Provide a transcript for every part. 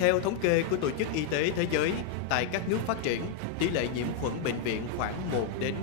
Theo thống kê của Tổ chức Y tế Thế giới, tại các nước phát triển, tỷ lệ nhiễm khuẩn bệnh viện khoảng 1 đến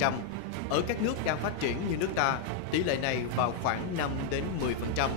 2%. Ở các nước đang phát triển như nước ta, tỷ lệ này vào khoảng 5 đến 10%.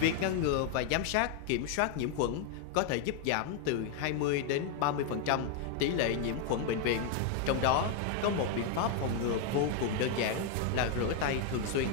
Việc ngăn ngừa và giám sát, kiểm soát nhiễm khuẩn có thể giúp giảm từ 20 đến 30% tỷ lệ nhiễm khuẩn bệnh viện. Trong đó, có một biện pháp phòng ngừa vô cùng đơn giản là rửa tay thường xuyên.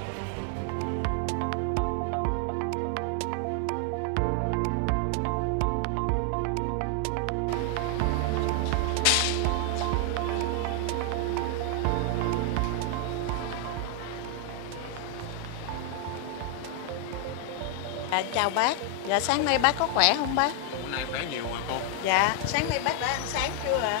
Dạ, chào bác. Dạ sáng nay bác có khỏe không bác? Hôm nay khỏe nhiều mà cô Dạ, sáng nay bác đã ăn sáng chưa ạ?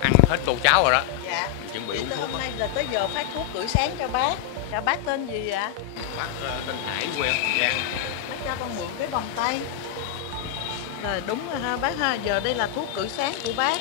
Ăn hết tô cháo rồi đó Dạ. Mình chuẩn bị uống thuốc hôm nay là tới giờ phát thuốc gửi sáng cho bác. Dạ bác tên gì ạ? Bác ờ, tên Hải quê Hậu Giang Bác cho con mượn cái vòng tay. Rồi đúng rồi ha bác ha, giờ đây là thuốc gửi sáng của bác.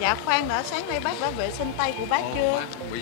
Dạ khoan đã sáng nay bác đã vệ sinh tay của bác Ô, chưa? Bác bị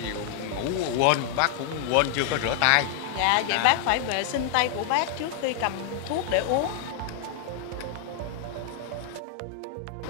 ngủ quên Bác cũng quên chưa có rửa tay Dạ, vậy À. bác phải vệ sinh tay của bác trước khi cầm thuốc để uống.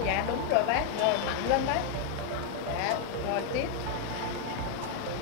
Dạ đúng rồi bác, rồi mạnh lên bác. Dạ, rồi tiếp.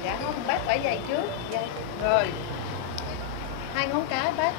Dạ không, bác phải giày trước. Giày. Rồi. Hai ngón cái bác.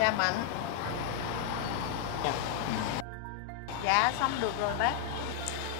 Dạ mạnh. Dạ xong được rồi bác.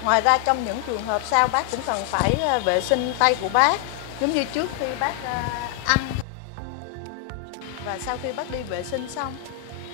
Ngoài ra trong những trường hợp sau bác cũng cần phải ờ, vệ sinh tay của bác giống như trước khi bác ờ, ăn và sau khi bác đi vệ sinh xong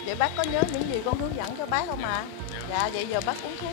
vậy bác có nhớ những gì con hướng dẫn cho bác không ạ? Dạ vậy giờ bác uống thuốc.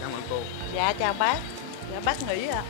Cảm ơn cô. Dạ chào bác. Dạ bác nghỉ ạ.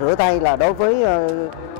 Rửa tay là đối với ờ,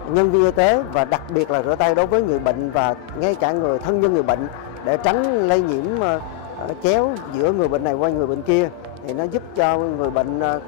nhân viên y tế và đặc biệt là rửa tay đối với người bệnh và ngay cả người thân nhân người bệnh để tránh lây nhiễm ờ, Ờ, chéo giữa người bệnh này qua người bệnh kia thì nó giúp cho người bệnh ờ,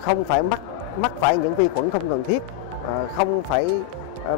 không phải mắc mắc phải những vi khuẩn không cần thiết, ờ, không phải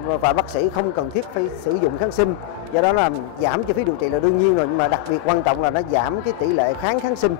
và bác sĩ không cần thiết phải sử dụng kháng sinh. Do đó là giảm chi phí điều trị là đương nhiên rồi nhưng mà đặc biệt quan trọng là nó giảm cái tỷ lệ kháng kháng sinh.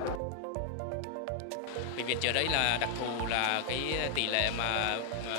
bệnh viện chợ đấy là đặc thù là cái tỷ lệ mà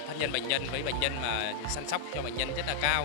thân nhân bệnh nhân với bệnh nhân mà săn sóc cho bệnh nhân rất là cao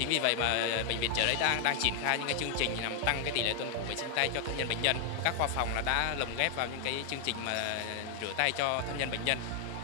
chính vì vậy mà bệnh viện chợ đấy đang đang triển khai những cái chương trình nhằm tăng cái tỷ lệ tuân thủ vệ sinh tay cho thân nhân bệnh nhân. Các khoa phòng là đã lồng ghép vào những cái chương trình mà rửa tay cho thân nhân bệnh nhân.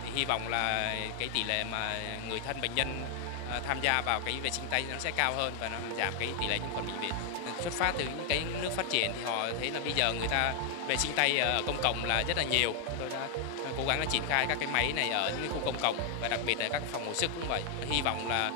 Thì hy vọng là cái tỷ lệ mà người thân bệnh nhân Ờ, tham gia vào cái vệ sinh tay nó sẽ cao hơn và nó giảm cái tỷ lệ nhiễm khuẩn bệnh viện. Ờ, xuất phát từ những cái nước phát triển thì họ thấy là bây giờ người ta vệ sinh tay ờ, ở công cộng là rất là nhiều. Chúng tôi đã cố gắng là triển khai các cái máy này ở những cái khu công cộng và đặc biệt là các phòng hồi sức cũng vậy. Hy vọng là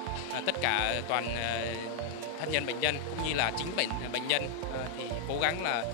tất cả toàn thân nhân bệnh nhân cũng như là chính bệnh bệnh nhân thì cố gắng là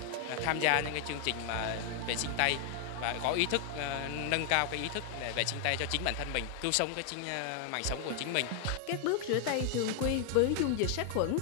tham gia những cái chương trình mà vệ sinh tay và có ý thức ờ, nâng cao cái ý thức để vệ sinh tay cho chính bản thân mình cứu sống cái chính ờ, mạng sống của chính mình Các bước rửa tay thường quy với dung dịch sát khuẩn.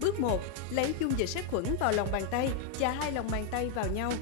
Bước 1. Lấy dung dịch sát khuẩn vào lòng bàn tay, chà hai lòng bàn tay vào nhau.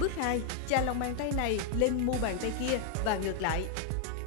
Bước 2. Chà lòng bàn tay này lên mu bàn tay kia và ngược lại.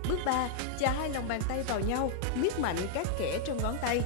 Bước 3. Chà hai lòng bàn tay vào nhau, miết mạnh các kẽ trong ngón tay.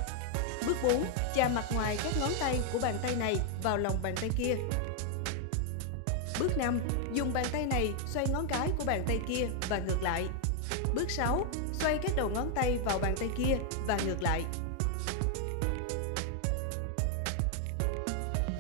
Bước 4. Chà mặt ngoài các ngón tay của bàn tay này vào lòng bàn tay kia. Bước 5. Dùng bàn tay này xoay ngón cái của bàn tay kia và ngược lại. Bước 6. Xoay các đầu ngón tay vào bàn tay kia và ngược lại.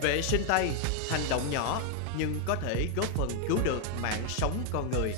Vệ sinh tay, hành động nhỏ nhưng có thể góp phần cứu được mạng sống con người.